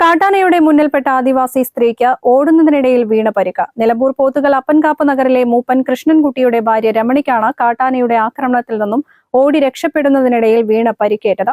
കാട്ടാനയുടെ മുന്നിൽപ്പെട്ട ആദിവാസി സ്ത്രീക്ക് ഓടുന്നതിനിടയിൽ വീണ പരിക്ക്. നിലമ്പൂർ പോത്തുകൽ അപ്പൻകാപ്പ് നഗറിലെ മൂപ്പൻ കൃഷ്ണൻകുട്ടിയുടെ ഭാര്യ രമണിക്കാണ് കാട്ടാനയുടെ ആക്രമണത്തിൽ നിന്നും ഓടി രക്ഷപ്പെടുന്നതിനിടയിൽ വീണ പരിക്കേറ്റത്.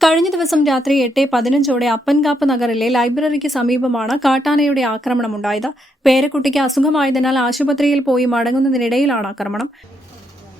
കഴിഞ്ഞ ദിവസം രാത്രി എട്ട് പതിനഞ്ചോടെ അപ്പൻകാപ്പ് നഗറിലെ ലൈബ്രറിക്ക് സമീപമാണ് കാട്ടാനയുടെ ആക്രമണമുണ്ടായത് പേരക്കുട്ടിക്ക് അസുഖമായതിനാൽ ആശുപത്രിയിൽ പോയി മടങ്ങുന്നതിനിടയിലാണ് ആക്രമണം.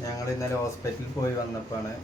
ഞങ്ങൾ ഇന്നലെ ഹോസ്പിറ്റലിൽ പോയി വന്നപ്പോഴാണ്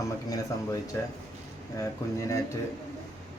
നമുക്കിങ്ങനെ സംഭവിച്ച കുഞ്ഞിനായിട്ട്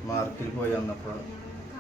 മാർക്കിൽ പോയി വന്നപ്പോൾ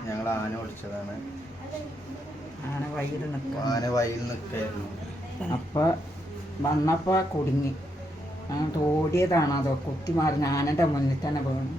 ഞങ്ങൾ ആന ഓടിച്ചതാണ് ആന വൈകിട്ട് നിൽക്കുക ആന വഴിയിൽ നിൽക്കായിരുന്നു. അപ്പോൾ വന്നപ്പോൾ കുടുങ്ങി. അങ്ങോട്ട് ഓടിയതാണ് അതോ കുത്തി മറിഞ്ഞ് ആനന്റെ മുന്നിൽ തന്നെ വീണു.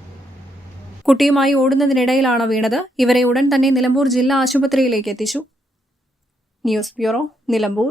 കുട്ടിയുമായി ഓടുന്നതിനിടയിലാണ് വീണത്. ഇവരെ ഉടൻ തന്നെ നിലമ്പൂർ ജില്ലാ ആശുപത്രിയിലേക്ക് എത്തിച്ചു. News bureau Nilambur.